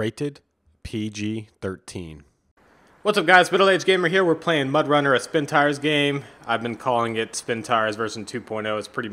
Rated PG 13. What's up, guys? Middle Age Gamer here. We're playing Mud Runner, a Spin Tires game. I've been calling it Spin Tires version 2.0. It's pretty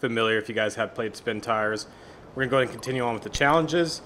familiar if you guys have played Spin Tires. We're going to go ahead and continue on with the challenges.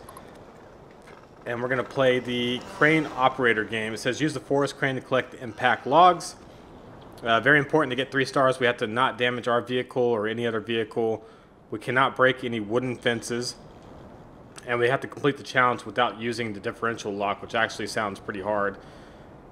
And we're going to play the Crane Operator game. It says use the forest crane to collect impact logs. Uh, very important to get three stars. We have to not damage our vehicle or any other vehicle. We cannot break any wooden fences. And we have to complete the challenge without using the differential lock, which actually sounds pretty hard.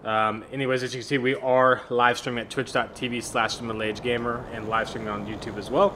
Um, anyways, as you can see, we are live streaming at twitch.tv slash gamer and live streaming on YouTube as well.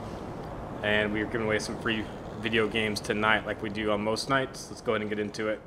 And we're giving away some free video games tonight, like we do on most nights. Let's go ahead and get into it.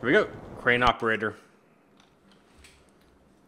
Here we go. Crane operator.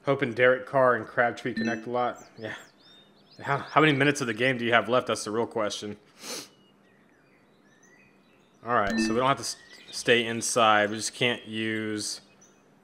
Hoping Derek Carr and Crabtree connect a lot. Yeah. How, how many minutes of the game do you have left? That's the real question. Alright, so we don't have to stay inside. We just can't use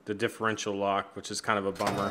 the differential lock, which is kind of a bummer.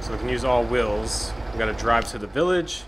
So we can use all wheels. We gotta drive to the village,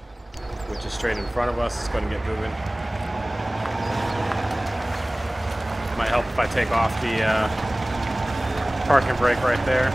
which is straight in front of us. Let's go ahead and get moving. Might help if I take off the uh, parking brake right there.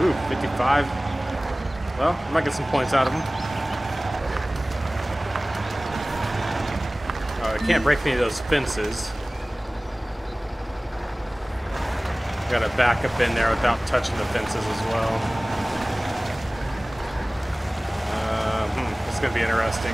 Ooh, 55. Well, I might get some points out of him. Uh, I can't break any of those fences. Gotta back up in there without touching the fences as well. Uh, hmm, is gonna be interesting.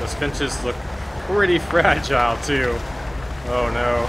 Those fences look pretty fragile too. Oh no.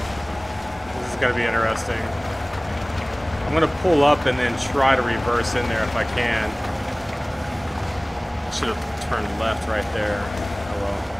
This is gonna be interesting. I'm gonna pull up and then try to reverse in there if I can. Should have turned left right there. Oh.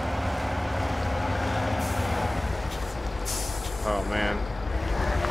Oh man.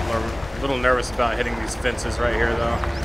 I'm a little nervous about hitting these fences right here though.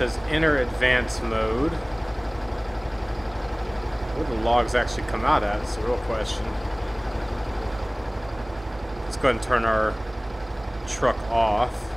Says enter advanced mode. Where the logs actually come out at? It's the real question. Let's go ahead and turn our truck off.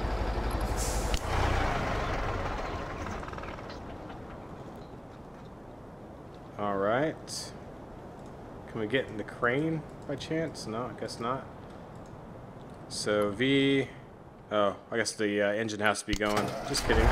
Alright. Can we get in the crane by chance? No, I guess not. So V. Oh, I guess the uh, engine has to be going. Just kidding.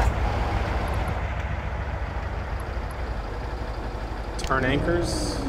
Turn anchors.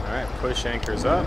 Alright, push anchors up.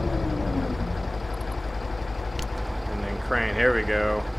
And then crane. Here we go.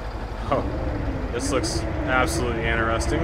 Oh, this looks absolutely interesting.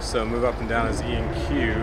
So move up and down as E and Q.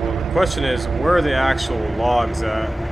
Well, the question is, where are the actual logs at?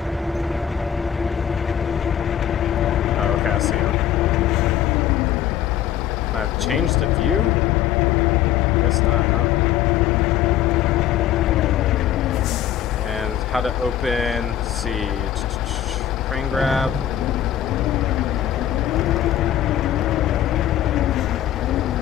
I see. I've changed the view? Guess not, huh? And how to open, let's see, crane grab.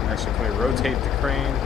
Actually, can we rotate the crane?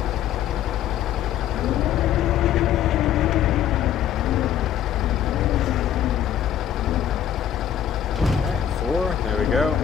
Four, there we go.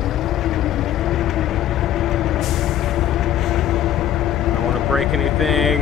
I don't want to break anything.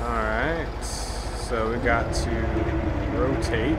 Alright, so we got to rotate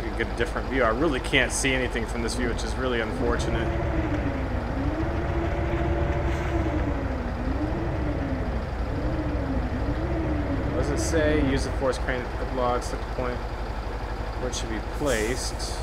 so we can get a different view. I really can't see anything from this view, which is really unfortunate. What does it say? Use the force crane to logs, set the point where it should be placed.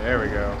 There we go.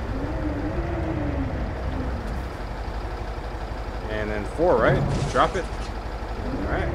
And then four, right? Drop it. Alright.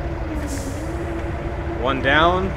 One down.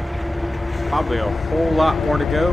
Probably a whole lot more to go.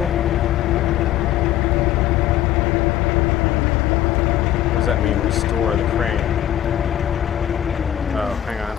What does that mean, restore the crane? Oh, hang on.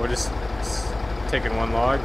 We're just taking one log.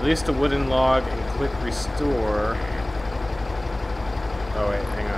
Release the wooden log and click restore. Oh wait, hang on.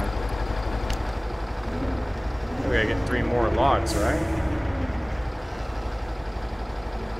We gotta get three more logs, right?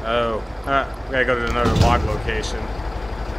Oh, uh, we gotta go to another log location.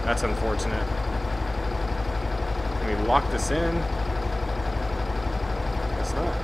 That's unfortunate. Can we lock this in? Guess not.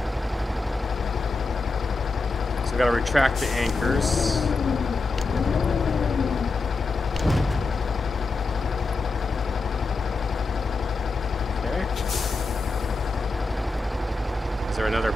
So we gotta retract the anchors. Okay. Is there another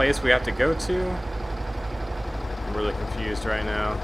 place we have to go to? I'm really confused right now.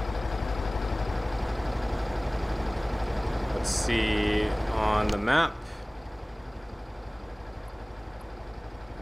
Let's see on the map.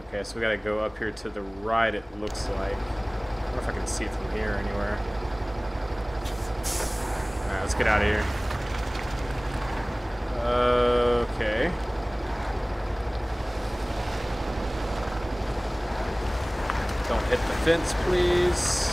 Okay, so we gotta go up here to the right, it looks like. I wonder if I can see from here anywhere. Alright, let's get out of here. Okay. Don't hit the fence, please.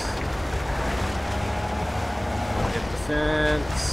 Hit the fence.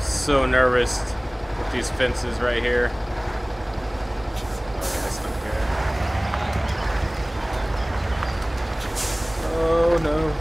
So nervous with these fences right here. Okay, that's not good. Oh no.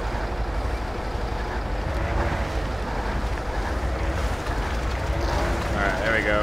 Alright, there we go.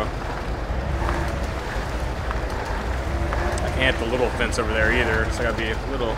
I can't hit the little fence over there either, so I gotta be a little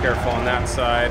careful on that side.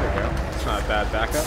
There we go. It's not a bad backup.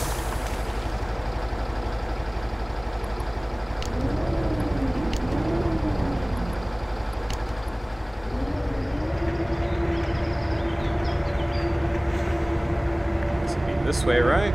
This be this way, right?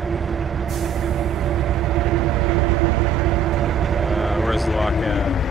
Uh, where's the lock at?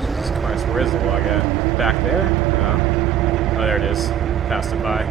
Jesus Christ, where is the log at? Back there? No. Oh, there it is. Passed it by.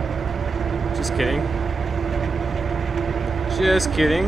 Just kidding. Just kidding.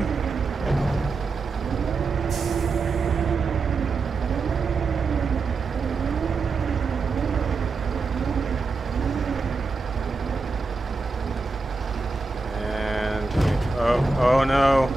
And oh, oh no.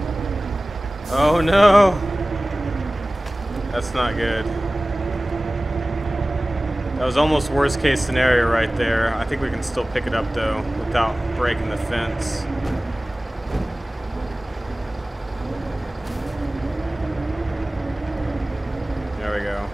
Oh no. That's not good. That was almost worst case scenario right there. I think we can still pick it up though without breaking the fence. There we go.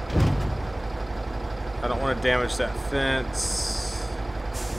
I don't want to damage that fence.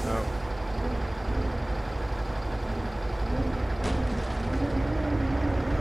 Nope.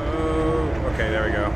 Oh, okay, there we go.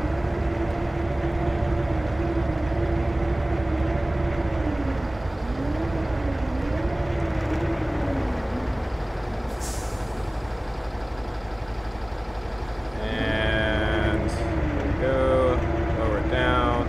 And there we go. Lower it down.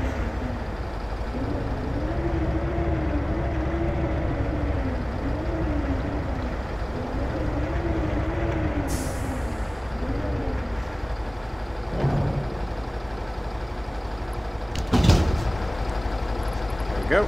There we go.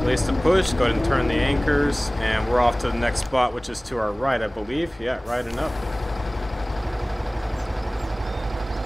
Release the push, go ahead and turn the anchors, and we're off to the next spot, which is to our right, I believe. Yeah, right and up.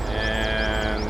And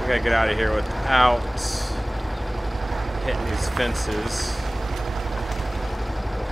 we gotta get out of here without hitting these fences.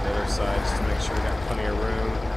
The other side, just to make sure we got plenty of room.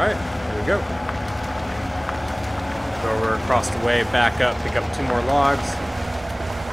Alright, there we go. Go over across the way, back up, pick up two more logs.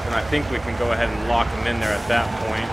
And I think we can go ahead and lock them in there at that point.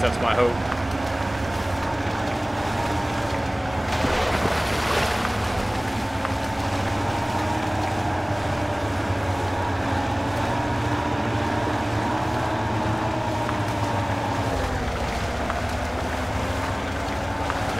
That's my hope.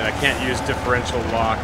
And I can't use differential lock.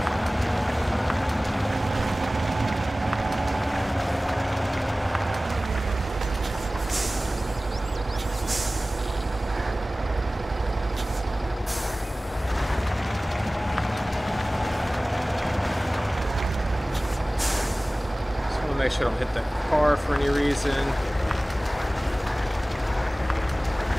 Just want to make sure I don't hit that car for any reason.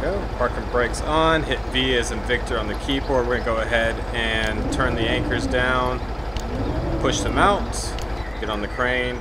go. Parking brakes on. Hit V as in Victor on the keyboard. We're to go ahead and turn the anchors down. Push them out. Get on the crane.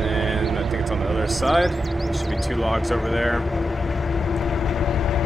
And I think it's on the other side. There should be two logs over there.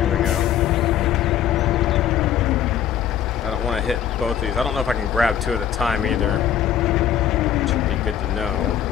We go. I don't want to hit both these. I don't know if I can grab two at a time either. Which would be good to know.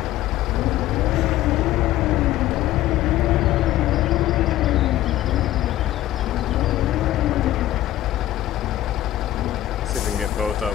See if we can get both of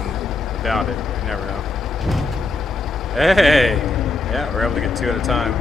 without it. You never know. Hey! Yeah, we're able to get two at a time.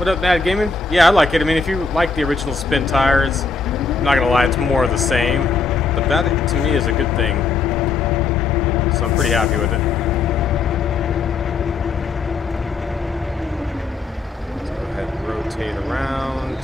What up, Mad Gaming? Yeah, I like it. I mean, if you like the original spin tires, I'm not gonna lie, it's more of the same. But that, to me, is a good thing. So I'm pretty happy with it. Let's go ahead and rotate around.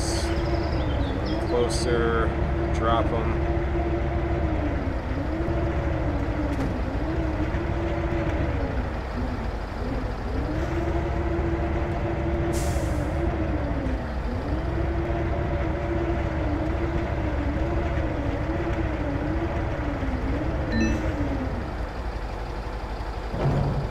Closer. Drop them.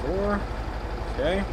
Four. Okay.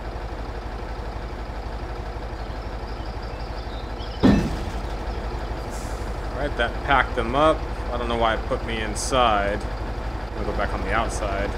Alright, that packed them up. I don't know why it put me inside. I'm gonna go back on the outside.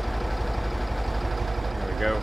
There we go.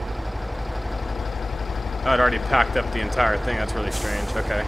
Oh, it already packed up the entire thing. That's really strange. Okay.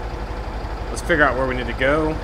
Let's figure out where we need to go.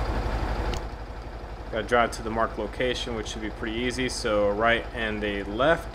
Gotta drive to the marked location, which should be pretty easy. So right and a left.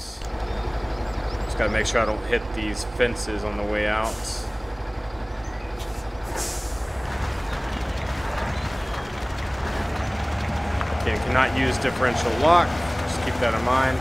Just gotta make sure I don't hit these fences on the way out. Again, cannot use differential lock. Just keep that in mind.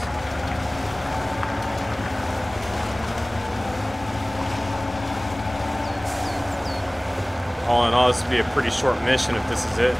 All in all, this would be a pretty short mission if this is it.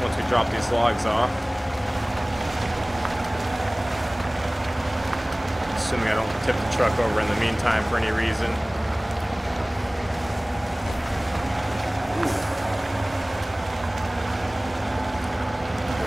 Once we drop these logs off. Assuming I don't tip the truck over in the meantime for any reason.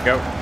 Go.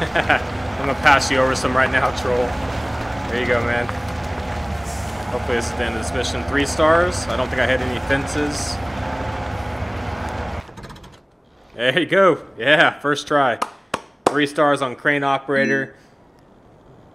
I'm gonna pass you over some right now, troll. There you go, man. Hopefully this is the end of this mission. Three stars. I don't think I hit any fences. There you go. Yeah, first try. Three stars on crane operator.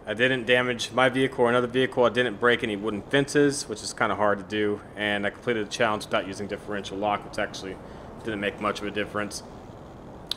I didn't damage my vehicle or another vehicle. I didn't break any wooden fences, which is kind of hard to do. And I completed the challenge without using differential lock, which actually didn't make much of a difference.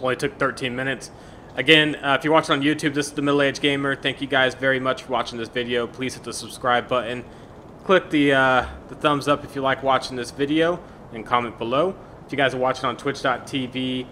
Only took 13 minutes. Again, uh, if you're watching on YouTube, this is the Middle Age Gamer. Thank you guys very much for watching this video. Please hit the subscribe button. Click the, uh, the thumbs up if you like watching this video and comment below. If you guys are watching on twitch.tv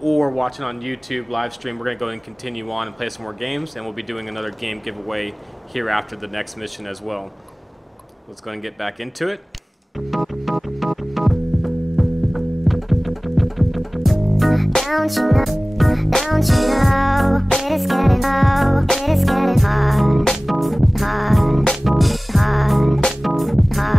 or watching on YouTube live stream, we're going to go and continue on and play some more games. And we'll be doing another game giveaway here after the next mission as well. Let's go and get back into it. Don't you know